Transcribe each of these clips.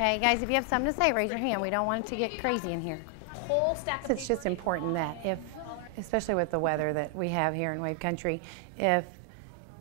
Okay, guys, if you have something to say, raise your hand. We don't want it to get crazy in here. Whole stack of It's just important that if, especially with the weather that we have here in Wave Country, if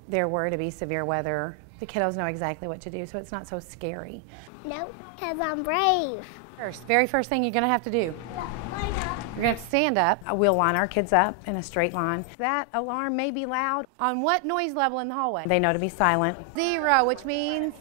there were to be severe weather, the kiddos know exactly what to do, so it's not so scary. No, because I'm brave. First, very first thing you're gonna have to do, you're gonna have to stand up. We'll line our kids up in a straight line. That alarm may be loud. On what noise level in the hallway? They know to be silent. Zero, which means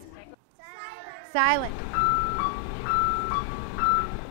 silent.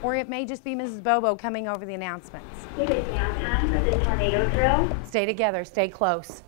Or it may just be Mrs. Bobo coming over the announcements. It is now time for the tornado drill. Stay together, stay close.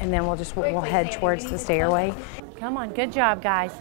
And then we'll just, we'll head towards the stairway. Come on, good job, guys.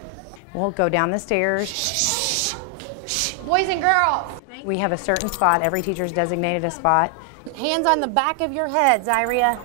We'll go down the stairs. shh Boys and girls. We have a certain spot, every teacher's designated a spot. Hands on the back of your heads, Iria.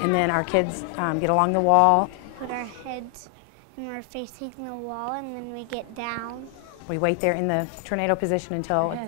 And then our kids um, get along the wall. Put our heads and we're facing the wall, and then we get down. We wait there in the tornado position until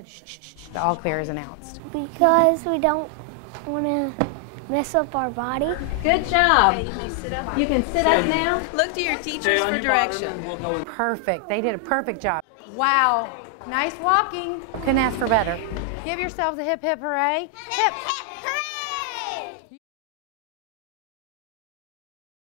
the all clear is announced. Because we don't want to mess up our body. Good job. You can sit up now. Look to your teachers for direction. Perfect. They did a perfect job. Wow. Nice walking. Couldn't ask for better. Give yourselves a hip hip hooray. Hip.